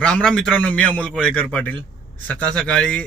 राम राम मित्रांनो मी अमोल कोळेकर पाटील. सकाळ सकाळी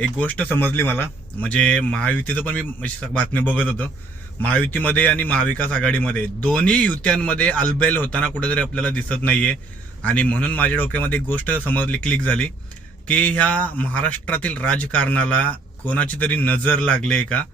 एक गोष्ट समजली मला. म्हणजे महायुतीचं पण मी म्हणजे बातमी बघत होतो. महायुतीमध्ये आणि महाविकास आघाडीमध्ये दोन्ही युत्यांमध्ये अलबेल होताना कुठेतरी आपल्याला दिसत नाहीये. आणि म्हणून माझ्या डोक्यामध्ये एक गोष्ट समजली क्लिक झाली की ह्या महाराष्ट्रातील राजकारणाला कोणाची तरी नजर लागली का?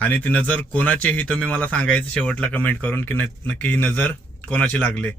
आणि ती नजर कोणाची ही तुम्ही मला सांगायचं शेवटला कमेंट करून की नक्की ही नजर कोणाची लागली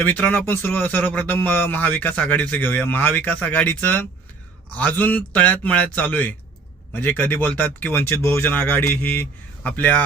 तर मित्रांनो आपण सर्व सर्वप्रथम महाविकास आघाडीचं घेऊया. महाविकास आघाडीचं अजून तळ्यात मळ्यात चालू आहे. म्हणजे कधी बोलतात की वंचित बहुजन आघाडी ही आपल्या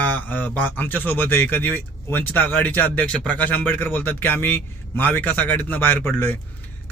आमच्यासोबत बा- आहे. कधी वंचित आघाडीचे अध्यक्ष प्रकाश आंबेडकर बोलतात की आम्ही महाविकास आघाडीतनं बाहेर पडलोय.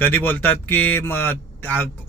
कधी बोलतात की म-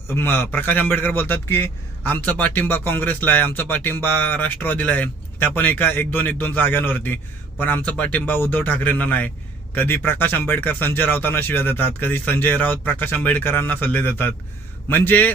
म- प्रकाश आंबेडकर बोलतात की आमचा पाठिंबा काँग्रेसला आहे आमचा पाठिंबा राष्ट्रवादीला आहे. त्या पण एका एक दोन एक दोन जागांवरती पण आमचा पाठिंबा उद्धव ठाकरेंना नाही. कधी प्रकाश आंबेडकर संजय राऊतांना शिव्या देतात कधी संजय राऊत प्रकाश आंबेडकरांना सल्ले देतात. म्हणजे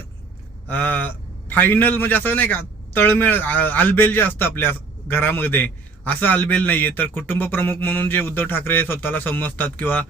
फायनल म्हणजे असं नाही का तळमेळ आ- आलबेल जे असतं आपल्या घरामध्ये असं आलबेल नाहीये. तर कुटुंब प्रमुख म्हणून जे उद्धव ठाकरे स्वतःला समजतात किंवा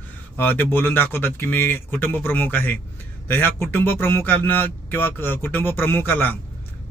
ते बोलून दाखवतात की मी कुटुंब प्रमुख आहे. तर ह्या कुटुंब प्रमुखांना किंवा क- कुटुंब प्रमुखाला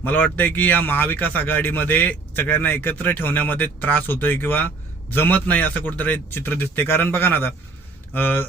मला वाटतंय की या महाविकास आघाडीमध्ये सगळ्यांना एकत्र ठेवण्यामध्ये त्रास होतोय किंवा जमत नाही असं कुठेतरी चित्र दिसते कारण बघा ना आता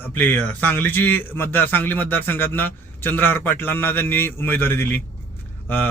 आपली सांगलीची मतदार सांगली मतदारसंघातनं चंद्रहार पाटलांना त्यांनी उमेदवारी दिली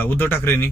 उद्धव ठाकरेंनी.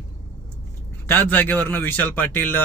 त्याच जागेवरनं विशाल पाटील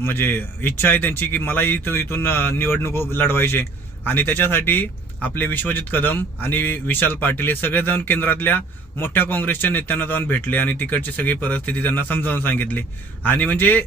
म्हणजे इच्छा आहे त्यांची की मला इथून इथून निवडणूक लढवायची आणि त्याच्यासाठी आपले विश्वजित कदम आणि विशाल पाटील हे सगळे जाऊन केंद्रातल्या मोठ्या काँग्रेसच्या नेत्यांना जाऊन भेटले आणि तिकडची सगळी परिस्थिती त्यांना समजावून सांगितली. आणि म्हणजे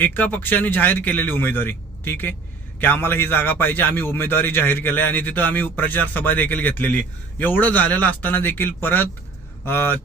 एका पक्षाने जाहीर केलेली उमेदवारी ठीक आहे? की आम्हाला ही जागा पाहिजे आम्ही उमेदवारी जाहीर केली आणि तिथं आम्ही प्रचार सभा देखील घेतलेली एवढं झालेलं असताना देखील परत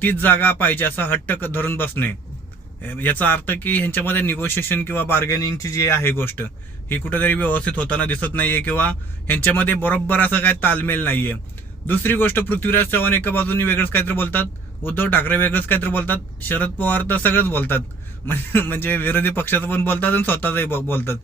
तीच जागा पाहिजे असा हट्ट धरून बसणे. याचा अर्थ की ह्यांच्यामध्ये निगोशिएशन किंवा बार्गेनिंगची जी आहे गोष्ट ही कुठेतरी व्यवस्थित होताना दिसत नाहीये किंवा ह्यांच्यामध्ये बरोबर असं काय तालमेल नाहीये. दुसरी गोष्ट पृथ्वीराज चव्हाण एका बाजूने वेगळंच काहीतरी बोलतात उद्धव ठाकरे वेगळंच काहीतरी बोलतात शरद पवार तर सगळंच बोलतात. म्हणजे- म्हणजे विरोधी पक्षाचं पण बोलतात आणि स्वतःचंही बोलतात.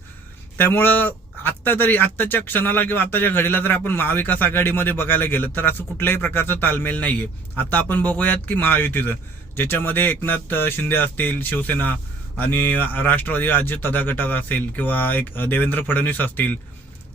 त्यामुळं आत्ता तरी आत्ताच्या क्षणाला किंवा आत्ताच्या घडीला जर आपण महाविकास आघाडीमध्ये बघायला गेलं तर असं कुठल्याही प्रकारचं तालमेल नाहीये. आता आपण बघूयात की महायुतीचं ज्याच्यामध्ये एकनाथ शिंदे असतील शिवसेना आणि राष्ट्रवादी राज्य तदागटात असेल किंवा एक देवेंद्र फडणवीस असतील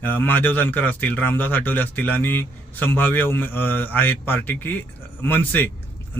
महादेव जानकर असतील रामदास आठवले असतील आणि संभाव्य उमे- आहेत पार्टी की मनसे.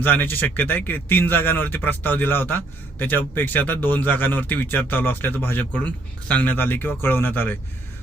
जाण्याची शक्यता आहे की तीन जागांवरती प्रस्ताव दिला होता. त्याच्यापेक्षा आता दोन जागांवरती विचार चालू असल्याचं भाजपकडून सांगण्यात आले किंवा कळवण्यात आले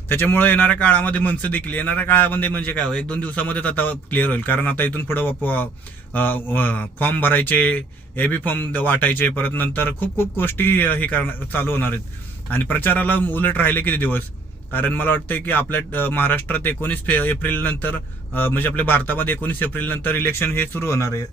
त्याच्यामुळे येणाऱ्या काळामध्ये मनसे देखील येणाऱ्या काळामध्ये म्हणजे काय हो? एक दोन दिवसामध्येच आता क्लिअर होईल कारण आता इथून पुढे फॉर्म भरायचे ए बी फॉर्म वाटायचे परत नंतर खूप खूप गोष्टी हे करणं चालू होणार आहेत. आणि प्रचाराला उलट राहिले किती दिवस? कारण मला वाटतंय की आपल्या महाराष्ट्रात एकोणीस एप्रिल नंतर म्हणजे आपल्या भारतामध्ये एकोणीस एप्रिल नंतर इलेक्शन हे सुरू होणार आहे.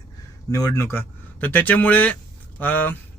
निवडणुका. तर त्याच्यामुळे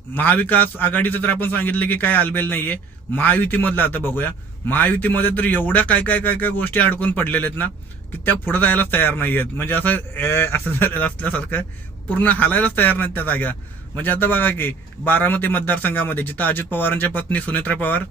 महाविकास आघाडीचं तर आपण सांगितलं की काय आलबेल नाहीये. महायुतीमधलं आता बघूया. महायुतीमध्ये तर एवढ्या काय काय काय काय गोष्टी अडकून पडलेल्या आहेत ना की त्या पुढे जायलाच तयार नाही आहेत म्हणजे असं ए, असं झालेलं असल्यासारखं पूर्ण हालायलाच तयार नाहीत त्या जाग्या. म्हणजे आता बघा की बारामती मतदारसंघामध्ये जिथं अजित पवारांच्या पत्नी सुनेत्रा पवार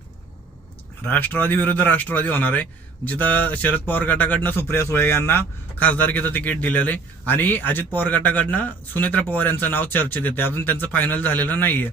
राष्ट्रवादी विरुद्ध राष्ट्रवादी होणार आहे जिथं शरद पवार गटाकडनं सुप्रिया सुळे यांना खासदारकीचं तिकीट दिलेलं आहे. आणि अजित पवार गटाकडनं सुनेत्रा पवार यांचं नाव चर्चेत येते अजून त्यांचं फायनल झालेलं नाहीये.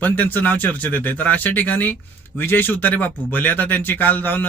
पण त्यांचं नाव चर्चेत येते तर अशा ठिकाणी विजय शिवतारे बापू भले आता त्यांची काल जाऊन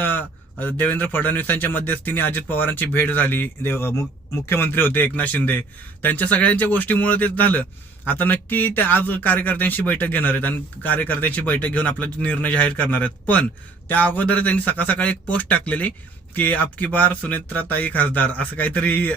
देवेंद्र फडणवीसांच्या मध्यस्थीने अजित पवारांची भेट झाली. देव- मुख्यमंत्री होते एकनाथ शिंदे. त्यांच्या सगळ्यांच्या गोष्टीमुळे ते झालं. आता नक्की ते आज कार्यकर्त्यांशी बैठक घेणार आहेत आणि कार्यकर्त्यांची बैठक घेऊन आपला निर्णय जाहीर करणार आहेत. पण त्या अगोदर त्यांनी सकाळ सकाळी एक पोस्ट टाकलेली की आपकी बार सुनेत्रा ताई खासदार असं काहीतरी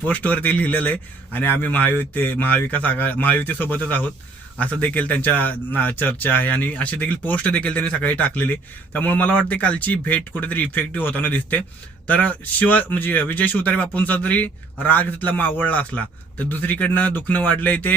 पोस्टवरती लिहिलेलं आहे. आणि आम्ही महायुती महाविकास आघा महायुतीसोबतच आहोत. असं देखील त्यांच्या ना- चर्चा आहे आणि अशी देखील पोस्ट देखील त्यांनी सकाळी टाकलेली. त्यामुळे मला वाटते कालची भेट कुठेतरी इफेक्टिव्ह होताना दिसते. तर शिव म्हणजे विजय शिवतारे बापूंचा जरी राग तिथला मावळला असला तर दुसरीकडनं दुखणं वाढलंय ते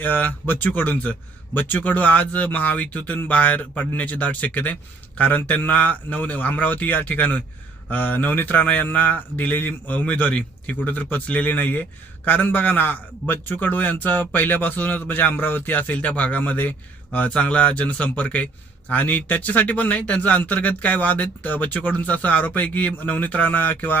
बच्चू कडूंचं बच्चू कडू आज महाविद्युतून बाहेर पडण्याची दाट शक्यता आहे. कारण त्यांना नऊ अमरावती या ठिकाणी नवनीत राणा यांना दिलेली उमेदवारी ही कुठेतरी पचलेली नाहीये. कारण बघा ना बच्चू कडू यांचं पहिल्यापासूनच म्हणजे अमरावती असेल त्या भागामध्ये चांगला जनसंपर्क आहे. आणि त्याच्यासाठी पण नाही त्यांचा अंतर्गत काय वाद आहेत बच्चू कडूंचा असा आरोप आहे की नवनीत राणा किंवा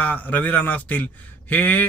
रवी राणा असतील हे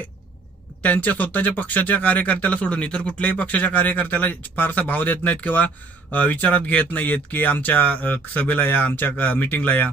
त्यांच्या स्वतःच्या पक्षाच्या कार्यकर्त्याला सोडून इतर कुठल्याही पक्षाच्या कार्यकर्त्याला फारसा भाव देत नाहीत किंवा विचारात घेत नाहीयेत की आमच्या सभेला या आमच्या मिटिंगला या.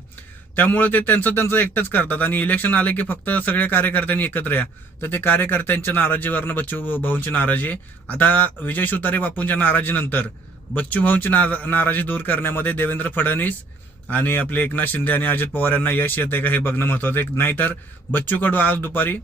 त्यामुळे ते त्यांचं त्यांचं एकटंच करतात. आणि इलेक्शन आले की फक्त सगळ्या कार्यकर्त्यांनी एकत्र या. तर ते कार्यकर्त्यांच्या नाराजीवरनं बच्चू भाऊंची नाराजी आता विजय सुतारे बापूंच्या नाराजीनंतर बच्चू भाऊंची ना- नाराजी दूर करण्यामध्ये देवेंद्र फडणवीस आणि आपले एकनाथ शिंदे आणि अजित पवार यांना यश येते का हे बघणं महत्वाचं आहे. नाहीतर बच्चू कडू आज दुपारी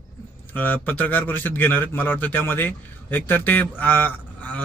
पत्रकार परिषद घेणार आहेत. मला वाटतं त्यामध्ये एकतर ते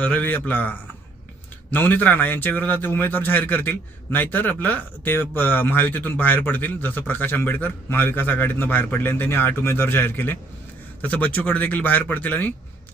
रवी आपला नवनीत राणा यांच्या विरोधात ते उमेदवार जाहीर करतील. नाहीतर आपलं ते महायुतीतून बाहेर पडतील. जसं प्रकाश आंबेडकर महाविकास आघाडीतनं बाहेर पडले आणि त्यांनी आठ उमेदवार जाहीर केले. तसं बच्चू कडू देखील बाहेर पडतील आणि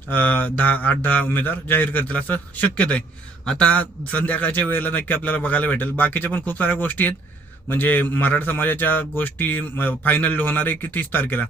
दहा आठ दहा उमेदवार जाहीर करतील असं शक्यता आहे आता संध्याकाळच्या वेळेला नक्की आपल्याला बघायला भेटेल. बाकीच्या पण खूप साऱ्या गोष्टी आहेत. म्हणजे मराठा समाजाच्या गोष्टी फायनल होणार आहे की तीस तारखेला?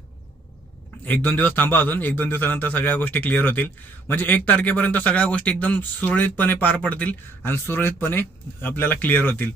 एक दोन दिवस थांबा अजून एक दोन दिवसानंतर सगळ्या गोष्टी क्लिअर होतील. म्हणजे एक तारखेपर्यंत सगळ्या गोष्टी एकदम सुरळीतपणे पार पडतील आणि सुरळीतपणे आपल्याला क्लिअर होतील.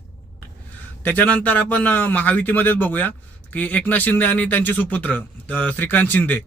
त्याच्यानंतर आपण महायुतीमध्येच बघूया की एकनाथ शिंदे आणि त्यांचे सुपुत्र श्रीकांत शिंदे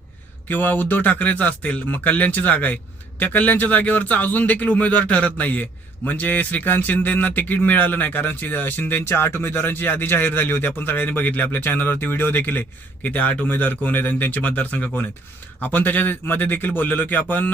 किंवा उद्धव ठाकरेचं असतील मग कल्याणची जागा आहे. त्या कल्याणच्या जागेवरचा अजून देखील उमेदवार ठरत नाहीये. म्हणजे श्रीकांत शिंदेना तिकीट मिळालं नाही कारण शिंदेच्या आठ उमेदवारांची यादी जाहीर झाली होती. आपण सगळ्यांनी बघितली आपल्या चॅनलवरती व्हिडिओ देखील आहे की ते आठ उमेदवार कोण आहेत आणि त्यांचे मतदारसंघ कोण आहेत. आपण त्याच्यामध्ये देखील बोललेलो की आपण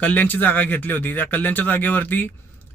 कल्याणची जागा घेतली होती. त्या कल्याणच्या जागेवरती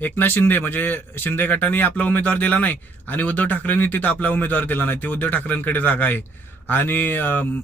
एकनाथ शिंदे म्हणजे शिंदे गटाने आपला उमेदवार दिला नाही आणि उद्धव ठाकरेंनी तिथं आपला उमेदवार दिला नाही. ती उद्धव ठाकरेंकडे जागा आहे. आणि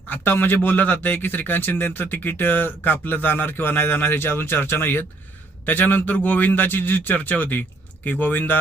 आता म्हणजे बोललं जात आहे की श्रीकांत शिंदेचं तिकीट कापलं जाणार किंवा नाही जाणार ह्याची अजून चर्चा नाही आहेत त्याच्यानंतर गोविंदाची जी चर्चा होती की गोविंदा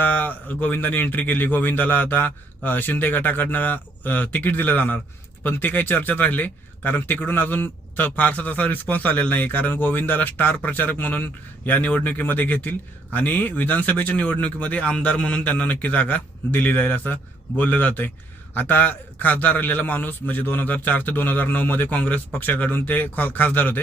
गोविंदाने एंट्री केली गोविंदाला आता शिंदे गटाकडनं तिकीट दिलं जाणार. पण ते काही चर्चेत राहिले कारण तिकडून अजून त- फारसा तसा रिस्पॉन्स आलेला नाही कारण गोविंदाला स्टार प्रचारक म्हणून या निवडणुकीमध्ये घेतील आणि विधानसभेच्या निवडणुकीमध्ये आमदार म्हणून त्यांना नक्की जागा दिली जाईल असं बोललं जात आहे आता खासदार राहिलेला माणूस म्हणजे दोन हजार चार ते दोन हजार नऊ मध्ये काँग्रेस पक्षाकडून ते खा- खासदार होते.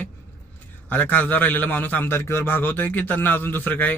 आता खासदार राहिलेला माणूस आमदारकीवर भागवतोय की त्यांना अजून दुसरं काय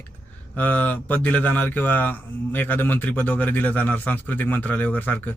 पद दिलं जाणार किंवा एखादं मंत्रीपद वगैरे दिलं जाणार सांस्कृतिक मंत्रालय वगैरे सारखं.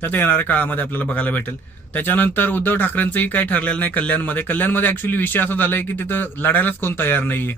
त्यात येणाऱ्या काळामध्ये आपल्याला बघायला भेटेल. त्याच्यानंतर उद्धव ठाकरेंचंही काही ठरलेलं नाही कल्याणमध्ये. कल्याणमध्ये ऍक्च्युली विषय असा झालाय की तिथं लढायलाच कोण तयार नाहीये.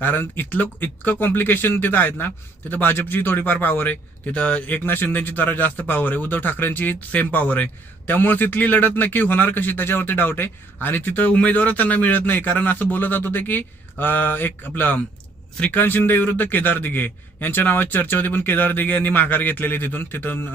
कारण इथलं इतकं कॉम्प्लिकेशन तिथं आहेत ना तिथं भाजपची थोडीफार पॉवर आहे तिथं एकनाथ शिंदेची जरा जास्त पॉवर आहे उद्धव ठाकरेंची सेम पॉवर आहे. त्यामुळे तिथली लढत नक्की होणार कशी त्याच्यावरती डाऊट आहे. आणि तिथं उमेदवारच त्यांना मिळत नाही कारण असं बोललं जात होते की एक आपलं श्रीकांत शिंदे विरुद्ध केदार दिघे यांच्या नावात चर्चा होती पण केदार दिघे यांनी माघार घेतलेली तिथून तिथून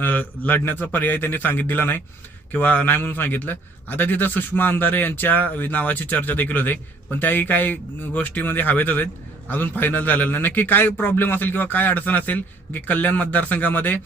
लढण्याचा पर्याय त्यांनी सांगितलेला नाही. किंवा नाही म्हणून सांगितलं. आता तिथं सुषमा अंधारे यांच्या नावाची चर्चा देखील होते. पण त्याही काही गोष्टीमध्ये हवेतच आहेत. अजून फायनल झालेलं नाही. नक्की काय प्रॉब्लेम असेल किंवा काय अडचण असेल की कल्याण मतदारसंघामध्ये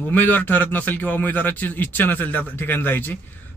उमेदवार ठरत नसेल किंवा उमेदवाराची इच्छा नसेल त्या ठिकाणी जायची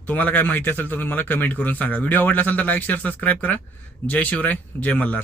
तुम्हाला काय माहिती असेल तर तुम्ही मला कमेंट करून सांगा. व्हिडिओ आवडला असेल तर लाईक शेअर सबस्क्राईब करा. जय शिवराय जय मल्हार.